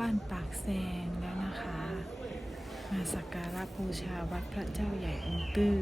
บ้านปากแซงแล้วนะคะ มาสักการะบูชาวัดพระเจ้าใหญ่องค์ตื้อ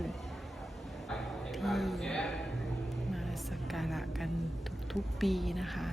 ที่มาสักการะกันทุกๆปีนะคะ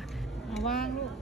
มาว่างลูก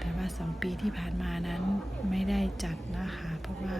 แต่ว่าสองปีที่ผ่านมานั้นไม่ได้จัดนะคะ เพราะว่า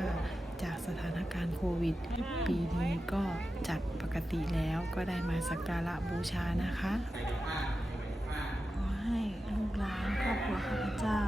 จากสถานการณ์โควิด ปีนี้ก็จัดปกติแล้วก็ได้มาสักการะบูชานะคะ ขอให้ลูกหลานครอบครัวข้าพเจ้า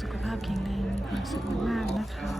สุขภาพแข็งแรงมีความ สุขมากๆนะคะ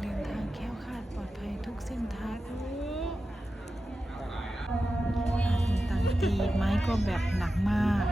เดินทางแค้วคาดปลอดภัยทุกเส้นทางต่างตีไม้ก็แบบหนักมาก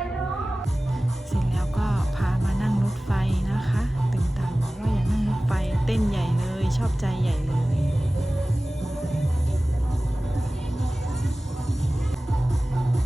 เสร็จแล้วก็พามานั่งรถไฟนะคะตึงตังบอกว่าอยากนั่งรถไฟเต้นใหญ่เลยชอบใจใหญ่เลย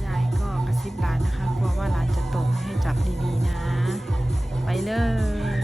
ยายก็กระซิบหลานนะคะกลัวว่าหลานจะตกให้จับดีๆนะ ไปเลย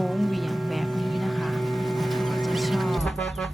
ค้งเวียงแบบนี้นะคะก็จะชอบนะคะ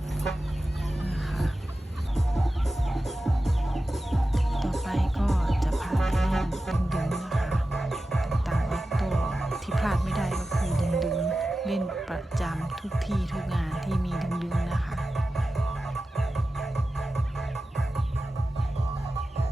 ต่อไปก็จะพาไปเล่นดึงดึงๆนะคะต่างๆออโต้ที่พลาดไม่ได้ก็คือดึงดึงเล่นประจำทุกที่ทุกงานที่มีดึงดึงนะคะ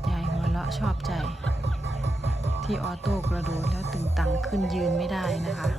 ยายหัวเราะชอบใจที่ออโต้กระโดดแล้วตึงตังขึ้นยืนไม่ได้นะคะ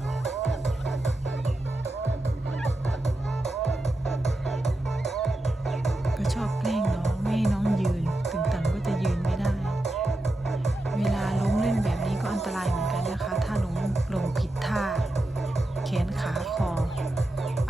ขนขาคอ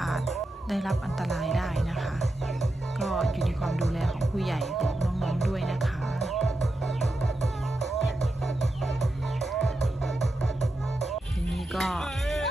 อาจได้รับอันตรายได้นะคะ ก็อยู่ในความดูแลของผู้ใหญ่ของน้องๆด้วยนะคะทีนี้ก็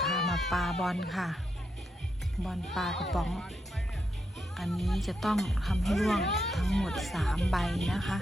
พามาปาบอลค่ะ บอลปลากระป๋อง อันนี้จะต้องทำให้ร่วงทั้งหมด 3 ใบนะคะ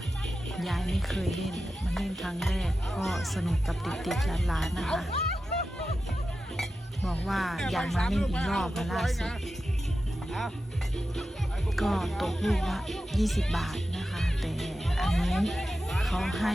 ยายไม่เคยเล่น มันเล่นครั้งแรกก็สนุกกับเด็กๆหลานๆนะคะ บอกว่าอยากมาเล่นอีกรอบมาล่าสุดก็ตกลูกละ20 บาทนะคะ แต่อันนี้เขาให้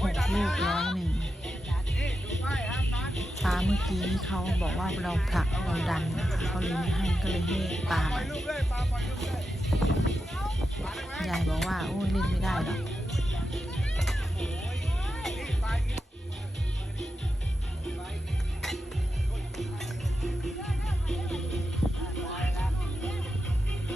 6ลูกร้อยหนึ่งปลาเมื่อกี้เขาบอกว่าเราผลักเราดันนะคะเขาเลยไม่ให้ก็เลยให้ปลามันยายบอกว่า โอ้ยเล่นไม่ได้หรอก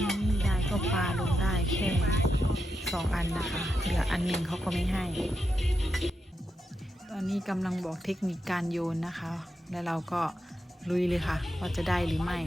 นี่ยายก็ปลาลงได้แค่สองอันนะคะเหลืออันหนึ่งเขาก็ไม่ให้ ตอนนี้กำลังบอกเทคนิคการโยนนะคะ แล้วเราก็ลุยเลยค่ะ ว่าจะได้หรือไม่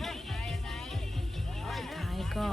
สุดท้ายก็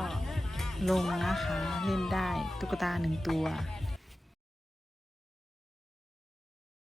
ลงนะคะ เล่นได้ตุ๊กตาหนึ่งตัว